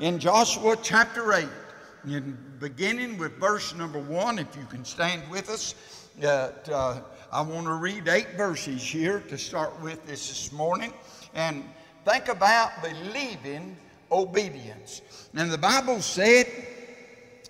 in Joshua chapter 8, in beginning with verse number 1, if you can stand with us. Uh, uh, I want to read eight verses here to start with this this morning. And think about believing obedience. And the Bible said,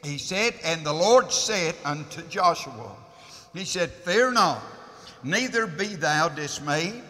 He said, And the Lord said unto Joshua, He said, Fear not, neither be thou dismayed.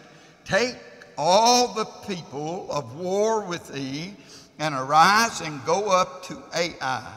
Take all the people of war with thee, and arise and go up to Ai.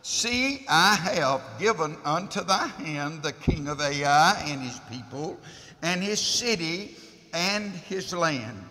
See, I have given unto thy hand the king of Ai and his people, and his city and his land.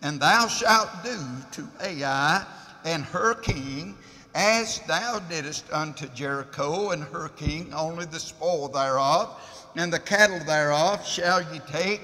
And thou shalt do to Ai and her king as thou didst unto Jericho and her king, only the spoil thereof and the cattle thereof shall ye take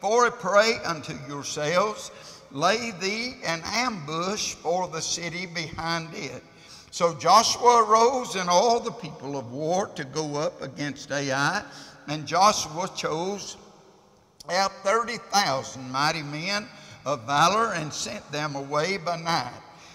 for a prey unto yourselves. Lay thee an ambush for the city behind it. So Joshua arose and all the people of war to go up against Ai, and Joshua chose out 30,000 mighty men of valor and sent them away by night.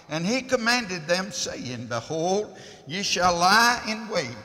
And he commanded them, saying, Behold, ye shall lie in wait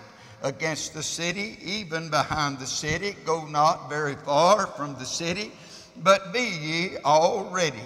against the city, even behind the city. Go not very far from the city, but be ye all ready.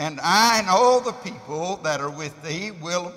And I and all the people that are with thee will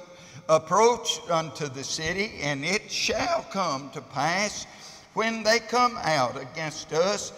approach unto the city, and it shall come to pass when they come out against us,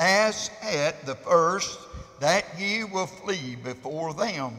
as at the first, that ye will flee before them.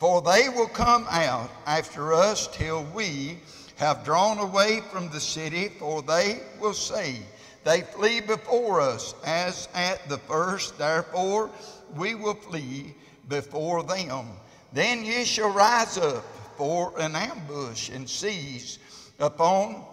For they will come out after us till we have drawn away from the city, for they will say, They flee before us as at the first, therefore we will flee before them. Then ye shall rise up for an ambush and seize upon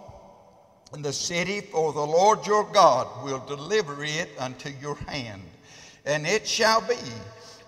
the city, for the Lord your God will deliver it unto your hand. And it shall be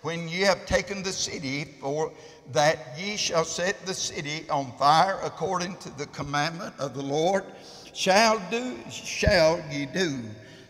when ye have taken the city, for that ye shall set the city on fire according to the commandment of the Lord, shall do shall ye do.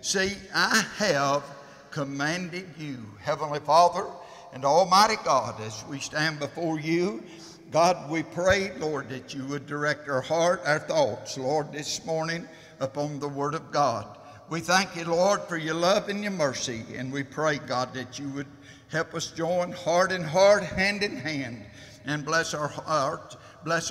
See, I have commanded you, Heavenly Father and Almighty God, as we stand before you. God, we pray, Lord, that you would direct our heart, our thoughts, Lord, this morning upon the Word of God. We thank you, Lord, for your love and your mercy, and we pray, God, that you would Help us join heart in heart, hand in hand, and bless our heart, bless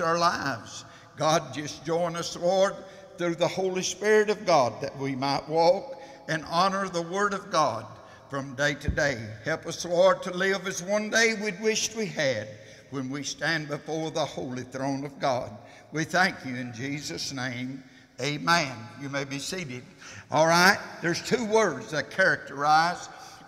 our lives. God, just join us, Lord, through the Holy Spirit of God that we might walk and honor the Word of God from day to day. Help us, Lord, to live as one day we'd wished we had when we stand before the holy throne of God. We thank you in Jesus' name. Amen. You may be seated. All right, there's two words that characterize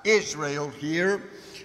Israel here.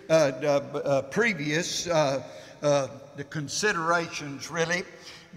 Uh, uh, uh, previous the considerations really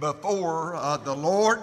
before the Lord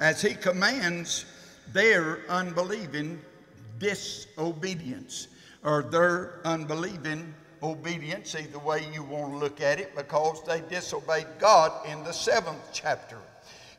as He commands their unbelieving disobedience or their unbelieving obedience, either way you want to look at it, because they disobeyed God in the seventh chapter.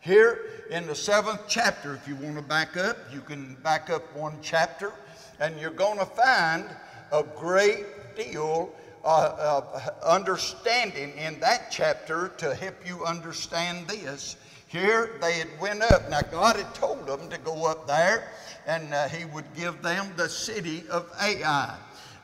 Here in the seventh chapter, if you want to back up, you can back up one chapter, and you're going to find a great deal uh, of understanding in that chapter to help you understand this. Here they had went up. Now God had told them to go up there, and uh, He would give them the city of Ai.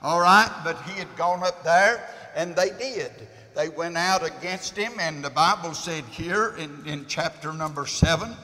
All right, but He had gone up there, and they did. They went out against Him, and the Bible said here in, in chapter number seven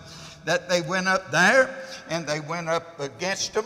that they went up there, and they went up against them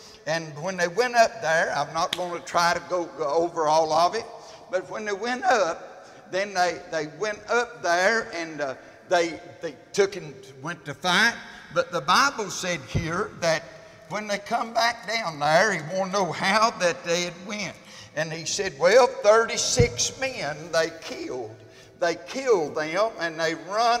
and when they went up there, I'm not going to try to go, go over all of it, but when they went up, then they, they went up there and uh, they, they took and went to fight. But the Bible said here that when they come back down there, he want to know how that they had went. And he said, well, 36 men they killed. They killed them and they run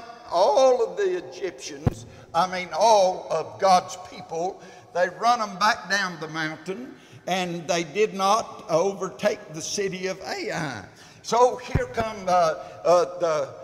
all of the Egyptians, I mean all of God's people, they run them back down the mountain, and they did not overtake the city of Ai. So here come uh, uh, the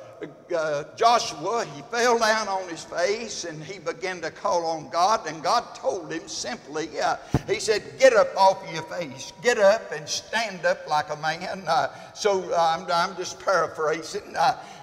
uh, Joshua, he fell down on his face and he began to call on God. And God told him simply, uh, He said, Get up off your face, get up and stand up like a man. Uh, so I'm, I'm, just paraphrasing.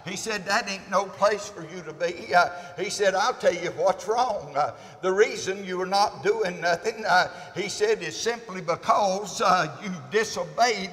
Uh, he said, That ain't no place for you to be. Uh, he said, I'll tell you what's wrong. Uh, the reason you are not doing nothing, uh, he said, is simply because uh, you disobeyed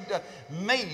me.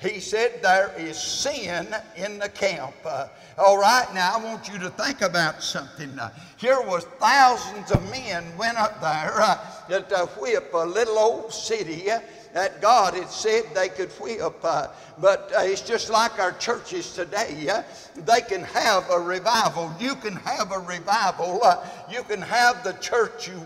He said, There is sin in the camp. Uh, all right, now I want you to think about something. Uh, here was thousands of men went up there to whip a little old city that God had said they could whip. Uh, but uh, it's just like our churches today. Uh, they can have a revival. You can have a revival. Uh, you can have the church you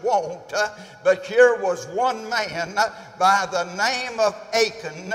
want. Uh, but here was one man uh, by the name of Achan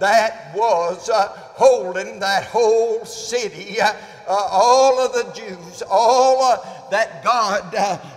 that was holding that whole city. all of the Jews, all that God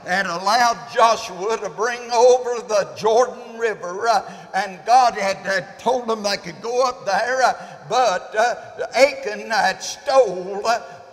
had allowed Joshua to bring over the Jordan River, and God had, had, told them they could go up there, uh, but uh, Achan had stole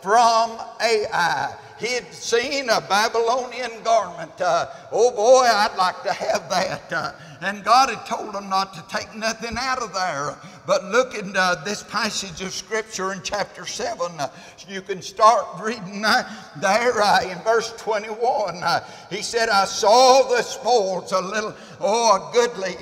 from Ai. He had seen a Babylonian garment. Uh, oh boy, I'd like to have that. Uh, and God had told him not to take nothing out of there. But look at uh, this passage of Scripture in chapter 7. Uh, you can start reading uh, there uh, in verse 21. Uh, he said, I saw the spoils, a little, oh, a goodly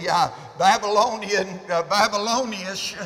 uh, Babylonian, Babylonish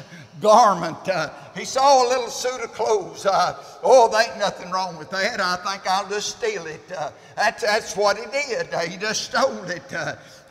garment. Uh, he saw a little suit of clothes. Uh, oh, there ain't nothing wrong with that. I think I'll just steal it. Uh, that's, that's what he did. he just stole it.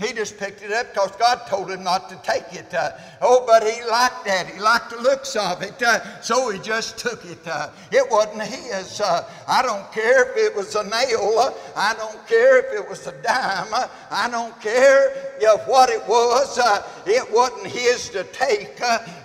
He just picked it up because God told him not to take it. Uh, oh, but he liked that. He liked the looks of it. Uh, so he just took it. Uh, it wasn't his. Uh, I don't care if it was a nail. Uh, I don't care if it was a dime. Uh, I don't care what it was. it wasn't his to take.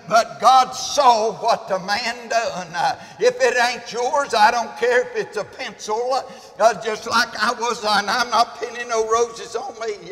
but God saw what the man done. if it ain't yours, I don't care if it's a pencil. just like I was, and I'm not pinning no roses on me.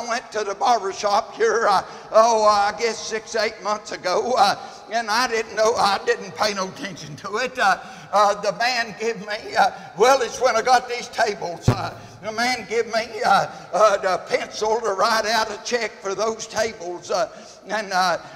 I went to the barber shop here, uh, oh, I guess six, eight months ago, uh, and I didn't know, I didn't pay no attention to it. Uh, uh the man gave me, uh, well, it's when I got these tables. Uh, the man gave me a pencil to write out a check for those tables. And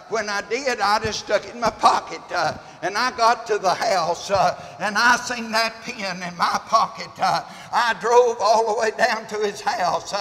when I did, I just stuck it in my pocket. and I got to the house, and I seen that pen in my pocket. I drove all the way down to his house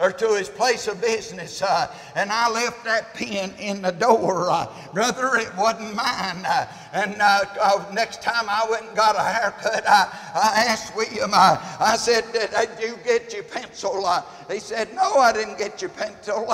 or to his place of business, uh, and I left that pen in the door. Uh, brother, it wasn't mine. Uh, and uh, uh, next time I went and got a haircut, I, I asked William, uh, I said, did, did, you get your pencil? he said, No, I didn't get your pencil.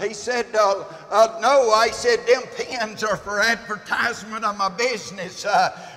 he said, No, I said, Them pens are for advertisement of my business.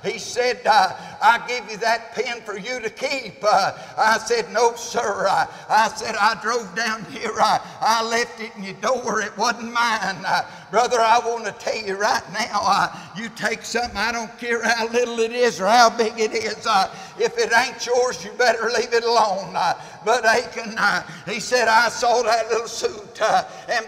he said, I give you that pen for you to keep. I said, No, sir. I said, I drove down here. I, left it in your door. It wasn't mine. Uh, brother, I want to tell you right now, uh, you take something, I don't care how little it is or how big it is. Uh, if it ain't yours, you better leave it alone. Uh, but uh, he said, I saw that little suit, uh, and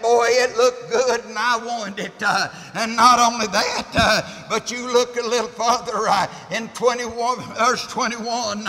boy, it looked good, and I wanted it. Uh, and not only that, uh, but you look a little further uh, in 21, verse 21,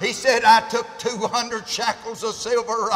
he said, I took 200 shackles of silver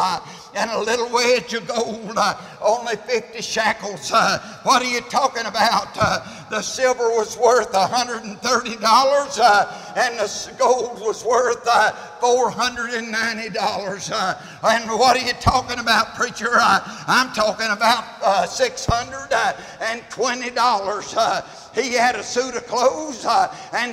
and a little wedge of gold, only 50 shekels. Uh, what are you talking about? Uh, the silver was worth $130 uh, and the gold was worth uh, $490. Uh, and what are you talking about, preacher? I'm talking about $620. He had a suit of clothes uh, and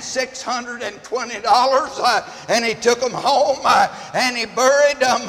$620, uh, and he took them home uh, and he buried them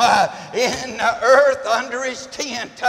in the earth under his tent.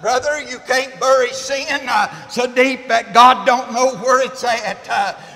Brother, you can't bury sin so deep that God don't know where it's at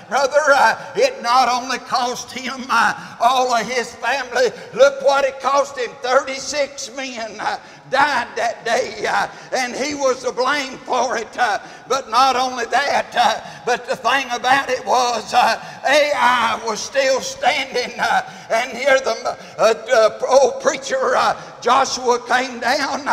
brother, uh, it not only cost him uh, all of his family, look what it cost him 36 men. Uh, died that day, uh, and he was to blame for it. Uh, but not only that, uh, but the thing about it was uh, Ai was still standing, uh, and here the uh, old preacher Joshua came down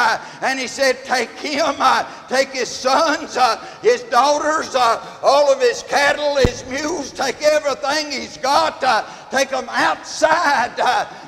and he said, Take him take his sons, his daughters, all of his cattle, his mules, take everything he's got, take them outside,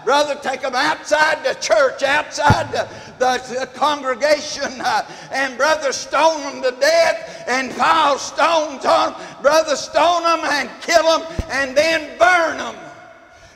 brother, take them outside the church, outside the, the, the congregation, uh, and brother, stone them to death and pile stones on them, brother, stone them and kill them and then burn them.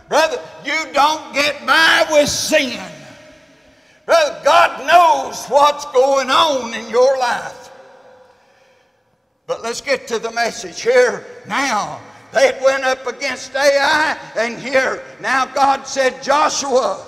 Brother, you don't get by with sin. Brother, God knows what's going on in your life. But let's get to the message here now. They went up against Ai, and here, now God said, Joshua,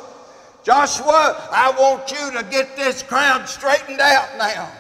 Joshua, I want you to get this crowd straightened out now.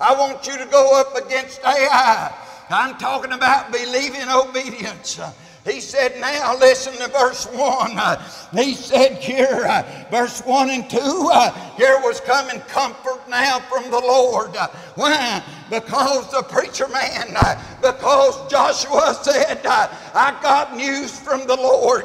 I want you to go up against Ai. I'm talking about believing obedience. He said, now listen to verse 1. Uh, he said here, verse 1 and 2, uh, here was coming comfort now from the Lord. Why? Because the preacher man, uh, because Joshua said, uh, I got news from the Lord.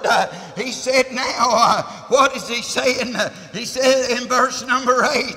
he said, now, what is he saying? he said in verse number 8,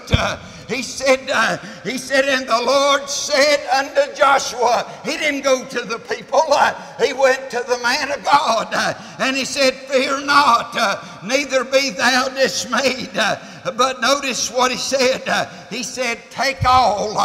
he said, uh, he said, and the Lord said unto Joshua, he didn't go to the people, uh, he went to the man of God, uh, and he said, fear not, uh, neither be thou dismayed. Uh, but notice what he said. Uh, he said, take all,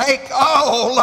take all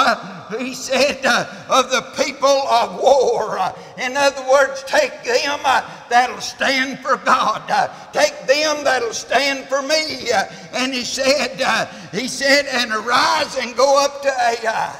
he said, uh, of the people of war. Uh, in other words, take them uh, that'll stand for God. Uh, take them that'll stand for me. Uh, and he said, uh, he said, and arise and go up to Ai.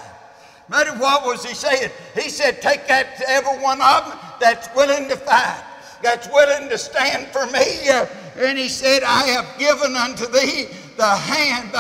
But what was he saying? He said, take that to every one of them that's willing to fight, that's willing to stand for me. and he said, I have given unto thee the hand,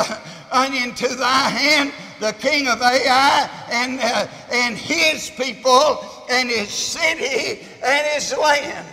and into thy hand the king of Ai and, uh, and his people and his city and his land.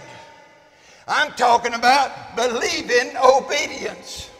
I'm talking about believing obedience.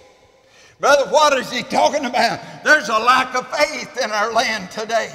Brother, what is he talking about? There's a lack of faith in our land today.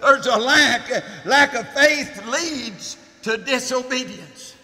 There's a lack, lack of faith leads to disobedience.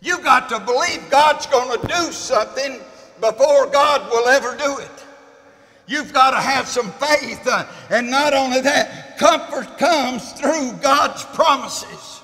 You've got to believe God's going to do something before God will ever do it. You've got to have some faith. Uh, and not only that, comfort comes through God's promises.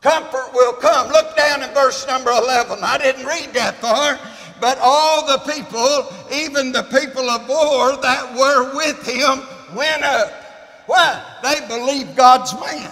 Comfort will come. Look down in verse number 11. I didn't read that far. But all the people, even the people of war that were with him, went up. Why? They believed God's man.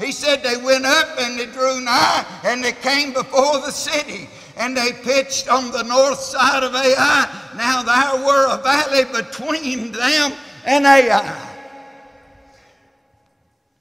He said they went up and they drew nigh and they came before the city and they pitched on the north side of Ai. Now there were a valley between them and Ai.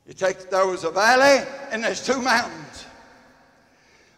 You take there was a valley and there's two mountains.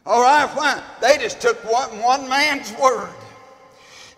All right, fine. They just took one, one man's word.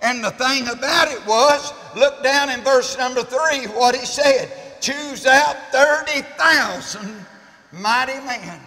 And the thing about it was, look down in verse number three, what he said. Choose out 30,000 mighty men.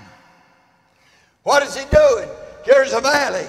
What is he doing? Here's a valley.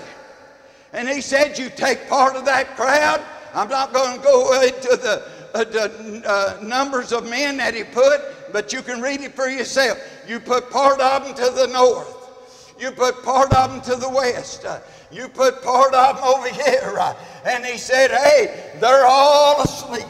And he said, You take part of that crowd. I'm not going to go into the, uh, the uh, numbers of men that he put, but you can read it for yourself. You put part of them to the north, you put part of them to the west, uh, you put part of them over here. Uh, and he said, Hey, they're all asleep.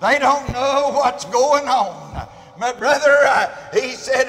They don't know what's going on. My brother, uh, he said,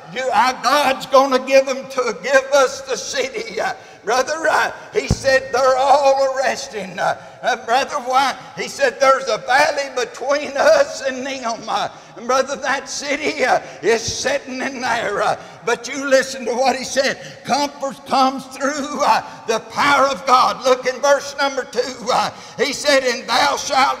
uh, you, God's going to give them to give us the city. Brother, uh, he said they're all arresting. Uh, uh, brother, why? He said there's a valley between us and them. Uh, brother, that city uh, is sitting in there. Uh, but you listen to what he said. Comfort comes through the power of God. Look in verse number two. he said, And thou shalt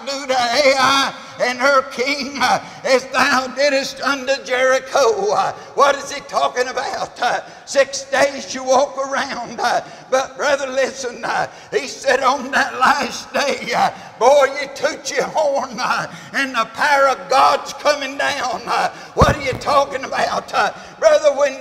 do to Ai and her king uh, as thou didst unto Jericho. Uh, what is he talking about? Uh, six days you walk around. but, brother, listen. he said on that last day, uh, boy, you toot your horn uh, and the power of God's coming down. Uh, what are you talking about? brother, when,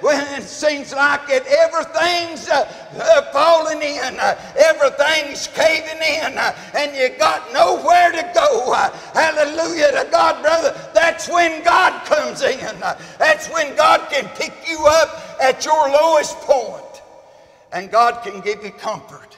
when it seems like it, everything's falling in, everything's caving in, and you got nowhere to go. Hallelujah to God, brother. That's when God comes in. that's when God can pick you up at your lowest point and God can give you comfort.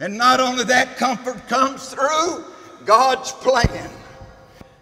And not only that, comfort comes through God's plan.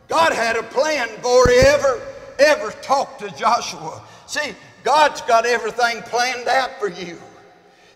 God had a plan before he ever, ever talked to Joshua. See, God's got everything planned out for you.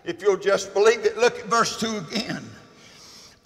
If you'll just believe it, look at verse 2 again.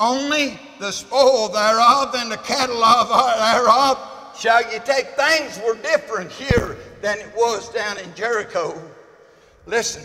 Only the spoil thereof and the cattle of thereof shall you take. Things were different here than it was down in Jericho. Listen,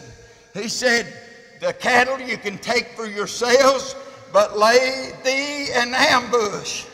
he said, The cattle you can take for yourselves, but lay thee an ambush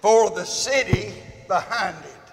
for the city behind it.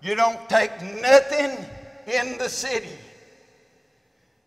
You don't take nothing in the city.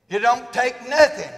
You don't take nothing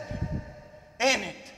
in it.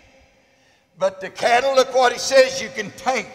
But the cattle, look what he says you can take.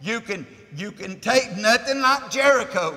You can, you can take nothing like Jericho.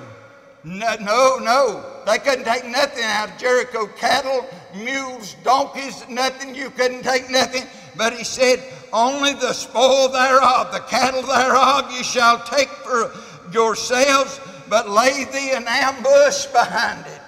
No, no, no. They couldn't take nothing out of Jericho. Cattle, mules, donkeys, nothing. You couldn't take nothing. But he said, only the spoil thereof, the cattle thereof, you shall take for yourselves, but lay thee an ambush behind it.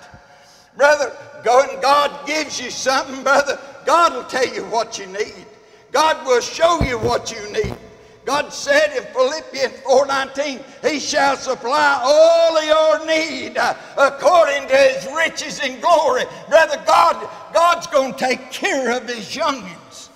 Brother, go and God gives you something, brother. God will tell you what you need. God will show you what you need. God said in Philippians 4:19, He shall supply all your need according to His riches and glory. Brother, God, God's going to take care of His youngins.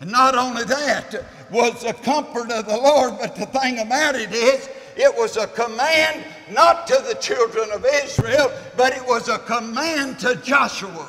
And not only that was the comfort of the Lord, but the thing about it is, it was a command not to the children of Israel, but it was a command to Joshua.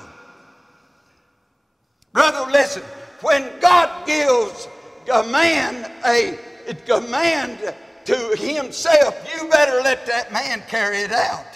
Brother, listen, when God gives a man a command to himself, you better let that man carry it out.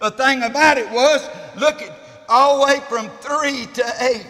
The thing about it was, look at all the way from 3 to 8.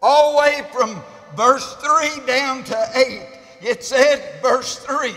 All the way from verse 3 down to 8. It said, verse 3,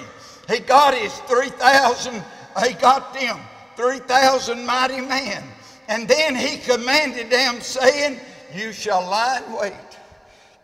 he got his 3,000, he got them 3,000 mighty men. And then he commanded them, saying, You shall lie in wait.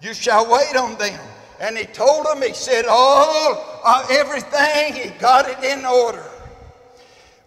You shall wait on them. And he told them, he said, All, uh, everything, he got it in order.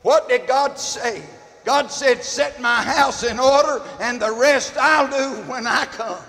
What did God say? God said, Set my house in order, and the rest I'll do when I come.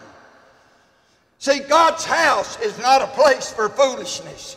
See, God's house is not a place for foolishness.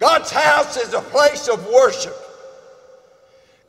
God's house is a place of worship.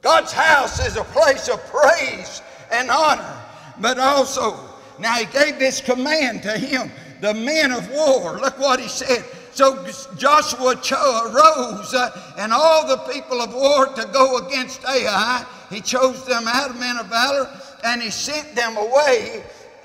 God's house is a place of praise and honor, but also, now he gave this command to him, the men of war. Look what he said. So Joshua arose uh, and all the people of war to go against Ai. He chose them out of men of valor and he sent them away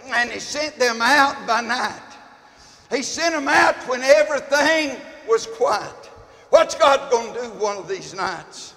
and he sent them out by night. He sent them out when everything was quiet. What's God going to do one of these nights?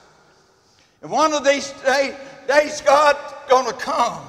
And one of these day, days, God's going to come.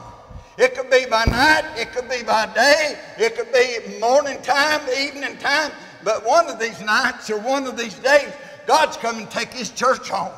It could be by night, it could be by day, it could be morning time, evening time, but one of these nights or one of these days, God's coming to take his church home.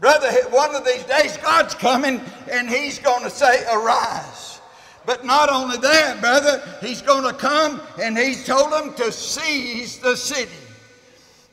Brother, one of these days, God's coming and he's going to say, Arise. But not only that, brother, he's going to come and he's told them to seize the city.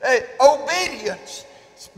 Uh, obedience.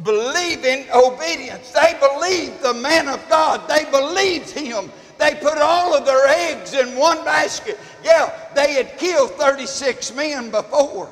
Believing obedience. They believed the man of God. They believed him. They put all of their eggs in one basket. Yeah, they had killed 36 men before.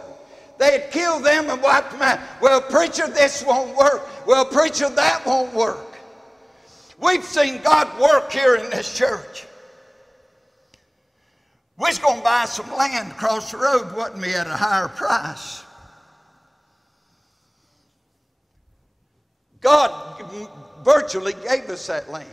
They had killed them and wiped them out. Well, preacher, this won't work. Well, preacher, that won't work. We've seen God work here in this church. We was going to buy some land across the road, wasn't we, at a higher price. God virtually gave us that land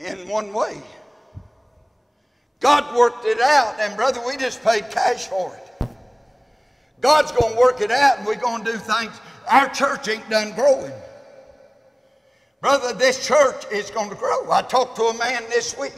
in one way. God worked it out, and brother, we just paid cash for it. God's going to work it out, and we're going to do things. Our church ain't done growing. Brother, this church is going to grow. I talked to a man this week.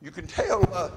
You can tell uh,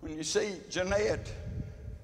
when you see Jeanette.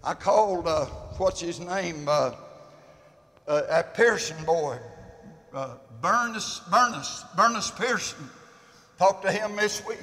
I called, uh, what's his name, uh, uh, Pearson boy, uh, Bernice, Bernice, Bernice Pearson. Talked to him this week.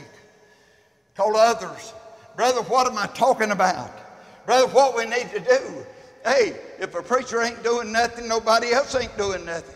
Told others, brother, what am I talking about? Brother, what we need to do. Hey, if a preacher ain't doing nothing, nobody else ain't doing nothing.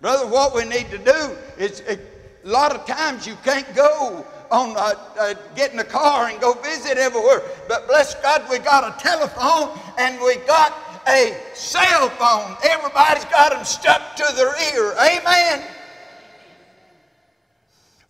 Brother, what we need to do is a lot of times you can't go on uh, uh, get in car and go visit everywhere. But bless God, we got a telephone and we got a cell phone. Everybody's got them stuck to their ear. Amen.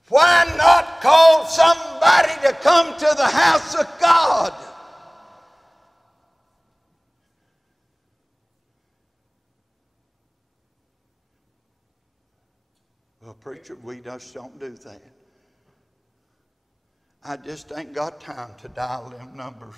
Why not call somebody to come to the house of God? Well, preacher, we just don't do that. I just ain't got time to dial them numbers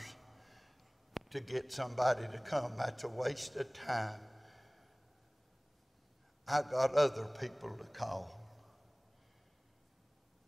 to get somebody to come. That's a waste of time. I've got other people to call.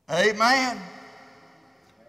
Amen.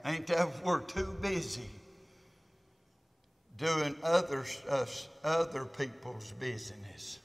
Ain't that we're too busy doing other, uh, other people's business.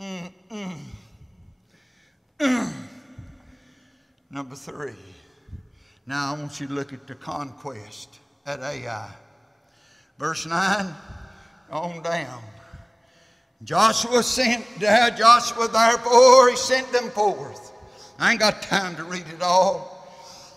Mm-mm. Number three. Now I want you to look at the conquest at Ai. Verse 9 on down. Joshua sent, Joshua therefore, he sent them forth. I ain't got time to read it all.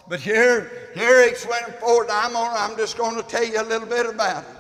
But here, here it's went forward. I'm, on, I'm just going to tell you a little bit about it.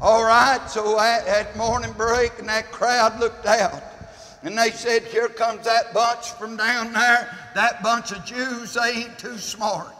All right, so at, at morning break, and that crowd looked out. And they said, Here comes that bunch from down there. That bunch of Jews, they ain't too smart.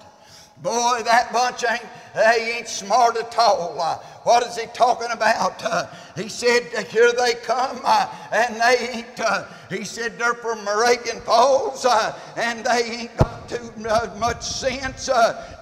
Boy, that bunch ain't, they ain't smart at all. Uh, what is he talking about? Uh, he said, Here they come, uh, and they ain't, uh, he said, they're from Moravian Falls, uh, and they ain't got too uh, much sense.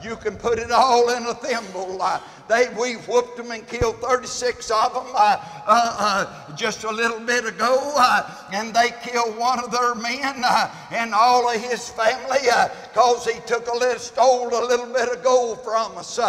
you can put it all in a thimble. They, we whooped them and killed 36 of them uh, uh, uh, just a little bit ago, uh, and they killed one of their men uh, and all of his family because uh, he took a little, stole a little bit of gold from us.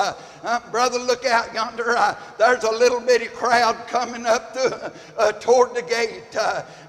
brother, look out yonder. there's a little bitty crowd coming up to, toward the gate,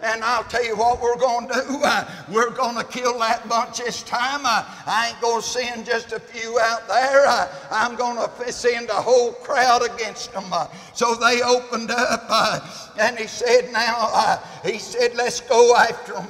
and I'll tell you what we're going to do. we're going to kill that bunch this time. I ain't going to send just a few out there. I'm going to send a whole whole crowd against them. Uh, so they opened up uh, and he said, Now, uh, he said, let's go after them.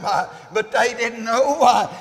but they didn't know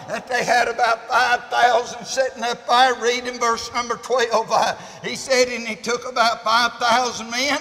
that they had about 5,000 sitting up there reading verse number 12. he said, and he took about 5,000 men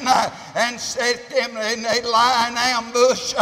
and set them, and they lie in ambush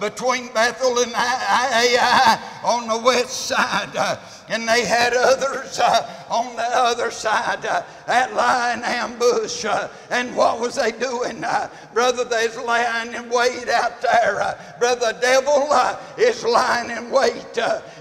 between Bethel and Ai on the west side and they had others uh, on the other side uh, that lying ambush. Uh, and what was they doing? Uh, brother, they's lying in wait out there. Uh, brother, the devil uh, is lying in wait.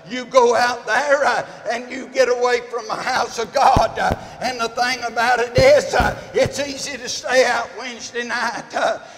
you go out there and you get away from the house of God. and the thing about it is, it's easy to stay out Wednesday night,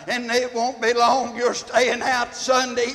and it won't be long you're staying out Sunday.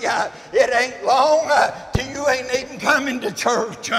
it ain't long till you ain't even coming to church.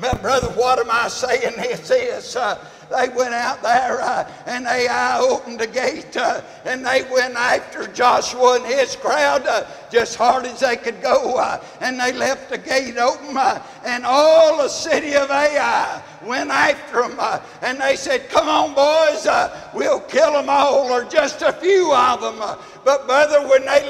But, brother, what am I saying? This is. Uh, they went out there uh, and they uh, opened the gate uh, and they went after Joshua and his crowd uh, just hard as they could go. Uh, and they left the gate open uh, and all the city of Ai went after them. and they said, Come on, boys, we'll kill them all or just a few of them. But, brother, when they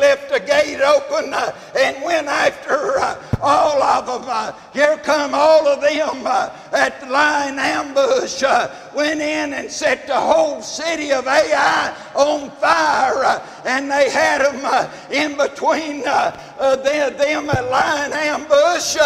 left the gate open uh, and went after uh, all of them, uh, here come all of them uh, at the line ambush, uh, went in and set the whole city of Ai on fire. Uh, and they had them in between them, them at line ambush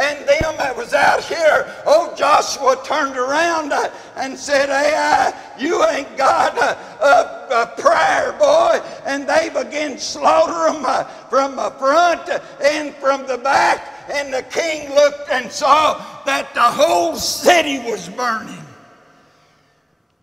and them that was out here. Oh, Joshua turned around and said, Ai, you ain't got a, a, a prayer, boy. And they began slaughter them uh, from the front and from the back. And the king looked and saw that the whole city was burning.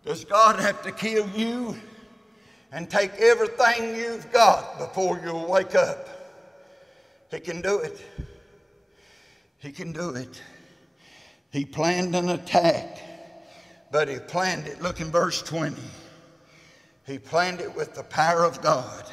Does God have to kill you and take everything you've got before you wake up? He can do it. He can do it. He planned an attack, but he planned it. Look in verse 20. He planned it with the power of God.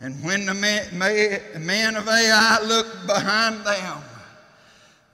And when the men of Ai looked behind them,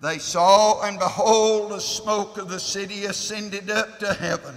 they saw and behold the smoke of the city ascended up to heaven.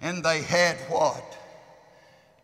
And they had what?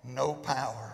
No power.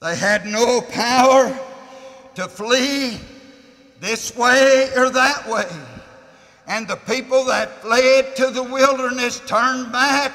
They had no power to flee this way or that way. And the people that fled to the wilderness turned back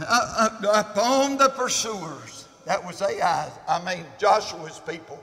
uh, uh, upon the pursuers. That was Ai, I mean Joshua's people.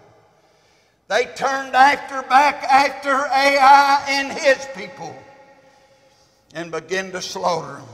They turned after back after Ai and his people and began to slaughter them.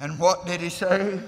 And what did he say?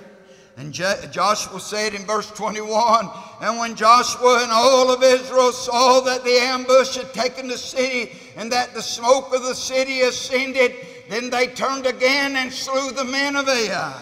And Joshua said in verse 21 And when Joshua and all of Israel saw that the ambush had taken the city and that the smoke of the city ascended, then they turned again and slew the men of Ai.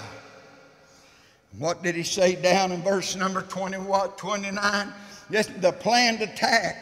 What did he say down in verse number 20, what, 29? Yes, the planned attack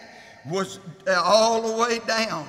was uh, all the way down.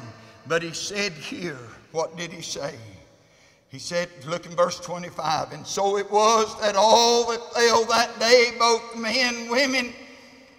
But he said here, what did he say? He said, look in verse 25, and so it was that all that fell that day, both men, women,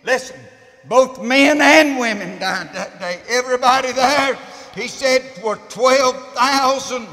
listen, both men and women died that day. Everybody there, he said, for 12,000,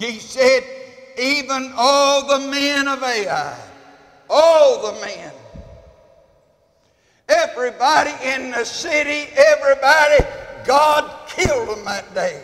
he said, even all the men of Ai, all the men. Everybody in the city, everybody, God killed them that day.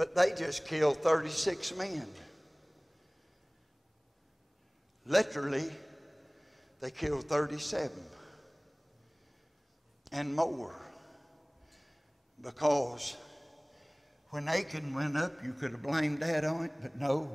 But they just killed 36 men. Literally, they killed 37 and more. Because when Achan went up, you could have blamed that on it, but no.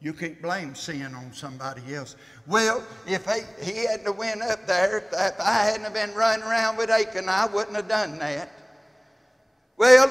You can't blame sin on somebody else. Well, if he, he hadn't went up there, if I hadn't been running around with Achan, I wouldn't have done that.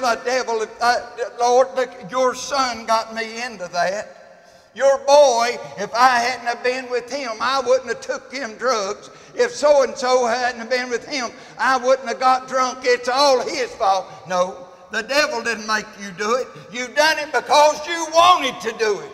The devil, uh, Lord, your son got me into that. Your boy, if I hadn't have been with him, I wouldn't have took him drugs. If so and so hadn't have been with him, I wouldn't have got drunk. It's all his fault. No, the devil didn't make you do it. You done it because you wanted to do it.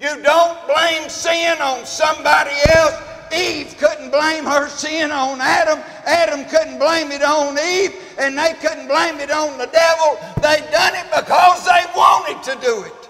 You don't blame sin on somebody else. Eve couldn't blame her sin on Adam. Adam couldn't blame it on Eve. And they couldn't blame it on the devil. They done it because they wanted to do it.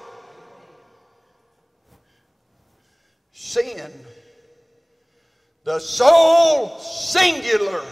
Sin, the soul singular.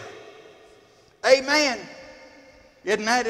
Amen. Isn't that,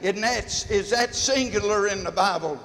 isn't that, is that singular in the Bible?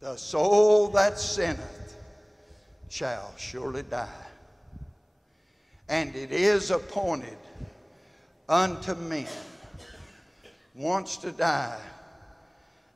The soul that sinneth shall surely die. And it is appointed unto men once to die,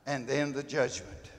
and then the judgment.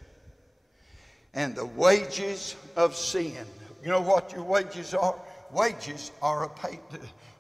And the wages of sin. You know what your wages are? Wages are a pay,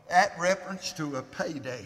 at reference to a payday.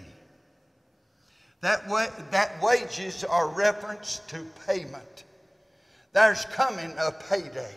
That, wa- that wages are reference to payment. There's coming a payday.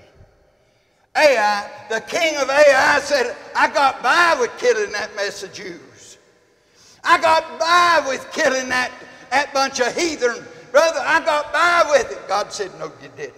Ai, the king of Ai, said, I got by with killing that mess of Jews. I got by with killing that, that bunch of heathen. Brother, I got by with it. God said, No, you didn't.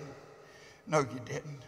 No, you didn't.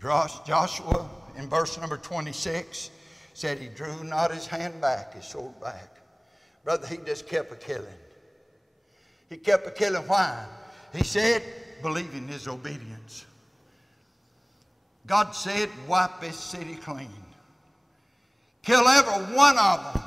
Joshua, in verse number 26, said he drew not his hand back, his sword back. Brother, he just kept a killing. He kept a killing. Why? He said, believing his obedience. God said, wipe this city clean. Kill every one of them.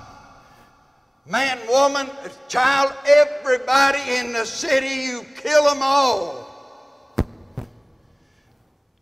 Man, woman, child, everybody in the city, you kill them all.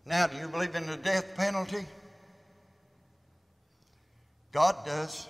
Now, do you believe in the death penalty? God does.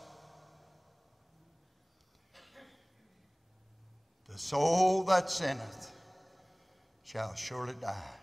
The soul that sinneth shall surely die.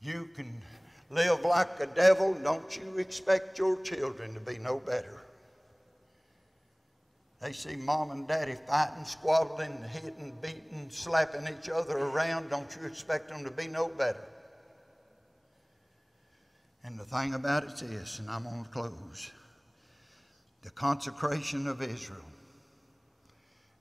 You can live like a devil. Don't you expect your children to be no better. They see mom and daddy fighting, squabbling, hitting, beating, slapping each other around. Don't you expect them to be no better? And the thing about it is, and I'm going to close the consecration of Israel,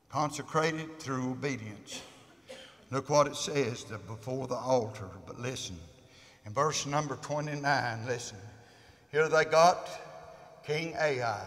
consecrated through obedience. Look what it says before the altar. But listen. In verse number 29, listen. Here they got King Ai.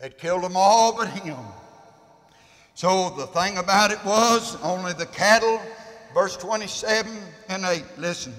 Had killed them all but him. So the thing about it was only the cattle, verse 27 and 8, listen.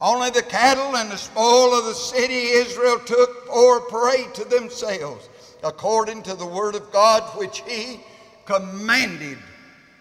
Only the cattle and the spoil of the city Israel took for a prey to themselves. according to the word of God which he commanded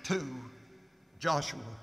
to Joshua.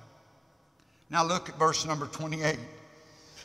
Now look at verse number 28.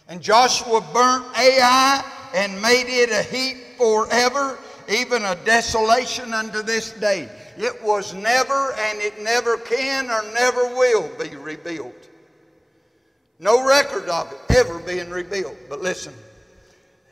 And Joshua burnt Ai and made it a heap forever, even a desolation unto this day. It was never and it never can or never will be rebuilt. No record of it ever being rebuilt. But listen,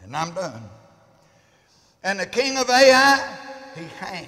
and I'm done. And the king of Ai, he hanged.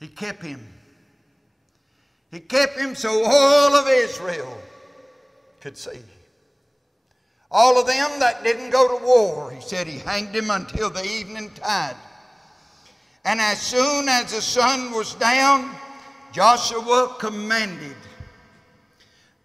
He kept him. He kept him so all of Israel could see. All of them that didn't go to war, he said he hanged him until the evening tide. And as soon as the sun was down, Joshua commanded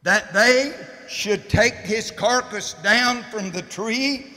that they should take his carcass down from the tree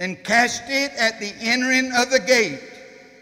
and cast it at the entering of the gate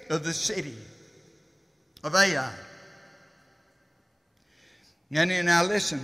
of the city of Ai. And then now listen.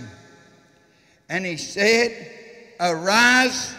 And he said, Arise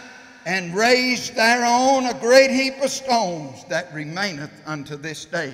and raise thereon a great heap of stones that remaineth unto this day.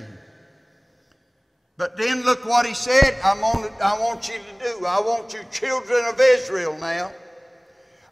But then look what he said. I'm on, I want you to do. I want you, children of Israel, now.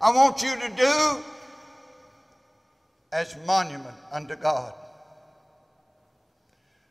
I want you to do as monument unto God.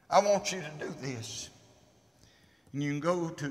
I want you to do this. And you can go to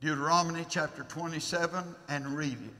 Deuteronomy chapter 27 and read it.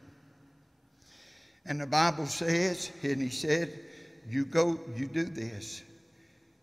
And the Bible says, and he said, You go, you do this.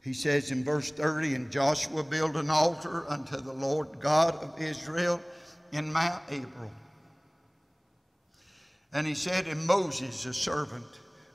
He says in verse 30, And Joshua built an altar unto the Lord God of Israel in Mount Abram. And he said, And Moses, the servant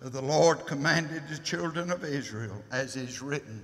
of the Lord, commanded the children of Israel, as is written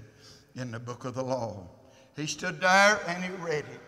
in the book of the law. He stood there and he read it.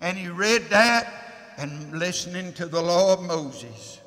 And he read that and listening to the law of Moses.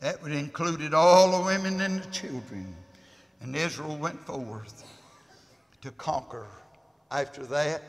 That would included all the women and the children. And Israel went forth to conquer. After that,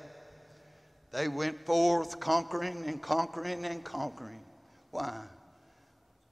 they went forth conquering and conquering and conquering. Why?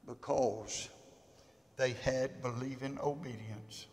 Because they had believing obedience.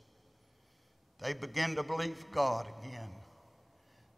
They began to believe God again.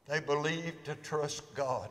They believed to trust God.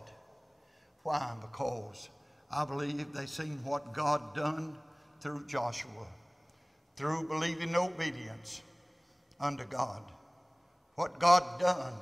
Why? Because I believe they seen what God done through Joshua, through believing obedience unto God. What God done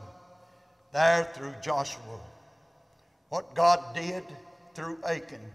there through Joshua. What God did through Achan.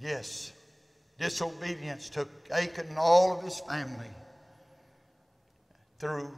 Yes, disobedience took Achan and all of his family through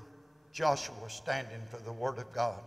Joshua standing for the Word of God.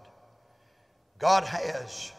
God has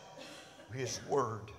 His Word.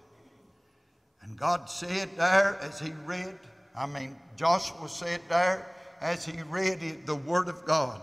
And God said there as He read, I mean, Joshua said there as he read it, the Word of God.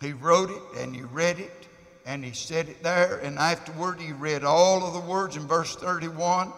He wrote it and he read it and he said it there. And afterward, he read all of the words in verse 31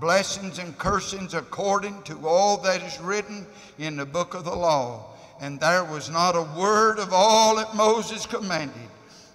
blessings and cursings according to all that is written in the book of the law. And there was not a word of all that Moses commanded,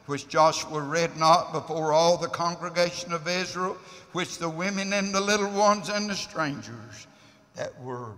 which Joshua read not before all the congregation of Israel, which the women and the little ones and the strangers that were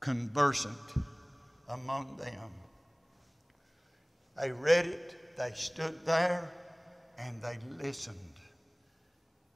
conversant among them. They read it, they stood there, and they listened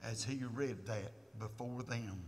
as he read that before them.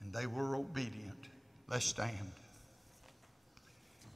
And they were obedient. Let's stand.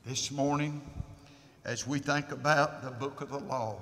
This morning, as we think about the book of the law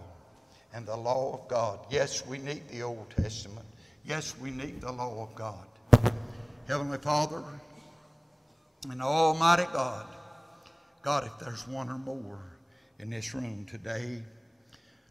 and the law of God, yes, we need the Old Testament. Yes, we need the law of God. Heavenly Father and Almighty God, God, if there's one or more in this room today,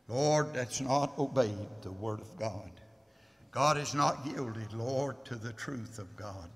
Lord, that's not obeyed the Word of God. God is not yielded, Lord, to the truth of God.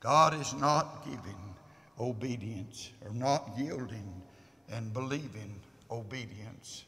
God is not giving obedience or not yielding and believing obedience,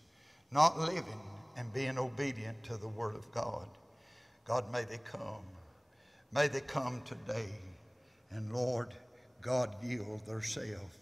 not living and being obedient to the Word of God. God, may they come. May they come today. And Lord, God, yield theirself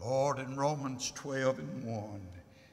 Lord, in Romans 12 and 1,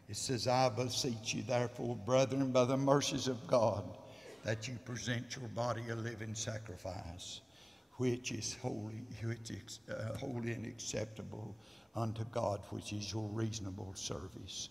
it says, I beseech you, therefore, brethren, by the mercies of God, that you present your body a living sacrifice, which is holy, which is uh, holy and acceptable unto God, which is your reasonable service.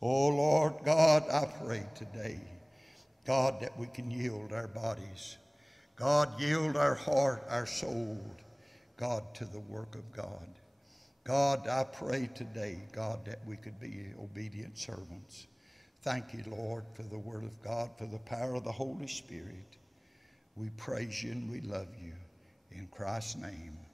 Oh Lord God, I pray today, God, that we can yield our bodies. God, yield our heart, our soul, God, to the work of God. God, I pray today, God, that we could be obedient servants. Thank you, Lord, for the Word of God, for the power of the Holy Spirit. We praise you and we love you. In Christ's name,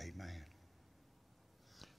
amen.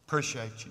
Appreciate you.